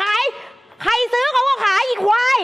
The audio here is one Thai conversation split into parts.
ขาย ใครซื้อเขาก็ขายอีกควาย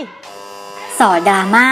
สอดราม่า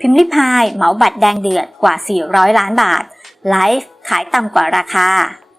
พิมพ์ริพายเหมาบัตรแดงเดือดกว่า 400 ล้านบาท ไลฟ์ขายต่ำกว่าราคา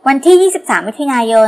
วันที่ 23 มิถุนายน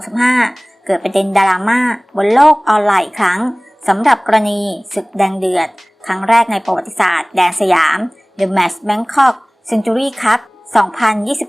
2565 เกิดประเด็นดราม่าบนโลกออนไลน์อีกครั้งสำหรับกรณีศึกแดงเดือด ครั้งแรกในประวัติศาสตร์แดนสยาม The Match Bangkok Century Cup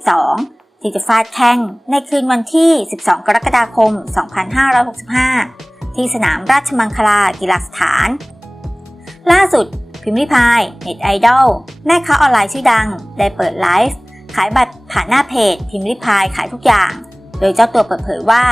2022 ที่จะฟาดแข่งในคืนวันที่ 12 กรกฎาคม 2565 ที่สนามราชมังคลากีฬาสถาน ล่าสุด พิมพ์ริพายเน็ตไอดอลแม่ค้าออนไลน์ชื่อดัง ได้เปิดไลฟ์ขายบัตรผ่านหน้าเพจ พิมพ์ริพายขายทุกอย่าง โดยเจ้าตัวเปิดเผยว่า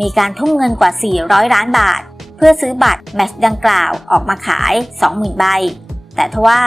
มีการทุ่มเงินกว่า 400 ล้านบาท เพื่อซื้อบัตรแมตช์ดังกล่าวออกมาขาย 20,000 ใบ แต่ทว่า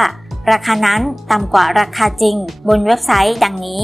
ราคานั้นต่ำกว่าราคาจริง บนเว็บไซต์ดังนี้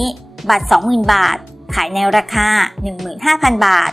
บัตร 20,000 บาท ขายในราคา 15,000 บาท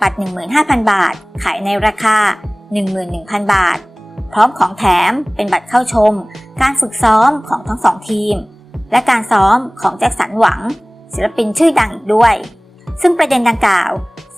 บัตร 15,000 บาท ขายในราคา 11,000 บาท พร้อมของแถมเป็นบัตรเข้าชม การฝึกซ้อมของทั้งสองทีม และการซ้อมของแจ็คสันหวัง ศิลปินชื่อดังอีกด้วย ซึ่งประเด็นดังกล่าว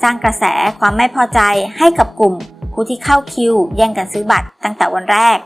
สร้างกระแสความไม่พอใจให้กับกลุ่ม ผู้ที่เข้าคิว แย่งกันซื้อบัตรตั้งแต่วันแรก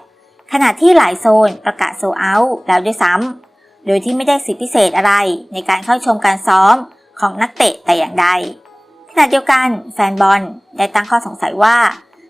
ขณะที่หลายโซนประกาศโซเอาท์แล้วด้วยซ้ำโดยที่ไม่ได้สิทธิพิเศษอะไรในการเข้าชมการซ้อมของนักเตะแต่อย่างใด ณะเดียวกันแฟนบอลได้ตั้งข้อสงสัยว่า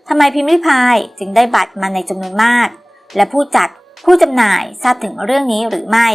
ทำไมพิมพ์ริพายจึงได้บัตรมาในจำนวนมาก และผู้จัดผู้จำหน่ายทราบถึงเรื่องนี้หรือไม่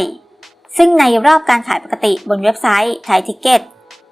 ซึ่งในรอบการขายปกติบนเว็บไซต์ไทยทิเก็ต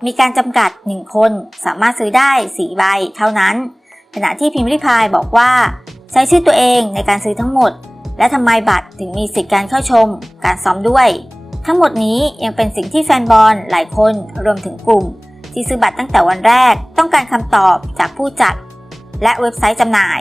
มีการจำกัด 1 คนสามารถซื้อได้ 4 ใบเท่านั้น ขณะที่พิมพ์ริพายบอกว่า ใช้ชื่อตัวเองในการซื้อทั้งหมด และทำไมบัตรถึงมีสิทธิการเข้าชม การซ้อมด้วย ทั้งหมดนี้ยังเป็นสิ่งที่แฟนบอลหลายคนรวมถึงกลุ่ม ที่ซื้อบัตรตั้งแต่วันแรก ต้องการคำตอบจากผู้จัด และเว็บไซต์จำหน่าย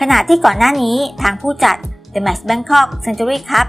ขณะที่ก่อนหน้านี้ทางผู้จัด The Match Bangkok Century Cup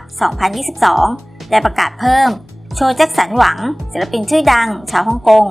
2022 ได้ประกาศเพิ่ม โชว์แจ็คสันหวัง ศิลปินชื่อดัง ชาวฮ่องกง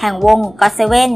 แห่งวง God Seven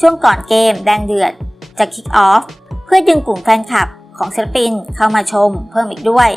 ช่วงก่อนเกมแดงเดือดจะคิกออฟเพื่อดึงกลุ่มแฟนคลับของศิลปินเข้ามาชมเพิ่มอีกด้วย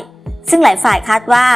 ซึ่งหลายฝ่ายคาดว่า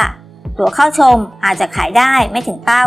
ตั๋วเข้าชมอาจจะขายได้ไม่ถึงเป้า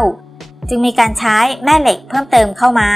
จึงมีการใช้แม่เหล็กเพิ่มเติมเข้ามา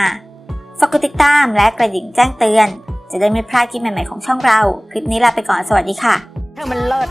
ฝากกดติดตามและกระดิ่งแจ้งเตือน จะได้ไม่พลาดคลิปใหม่ๆของช่องเรา คลิปนี้ลาไปก่อนสวัสดีค่ะ เธอมันเลิศ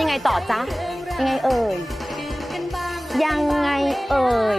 ยังไงต่อจ๊ะ ยังไงเอ่ย ยังไงเอ่ย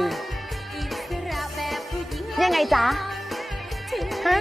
ยังไงจ๊ะ ฮะ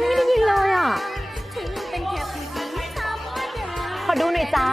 ไม่ได้ยินเลยอะ ขอดูหน่อยจ้า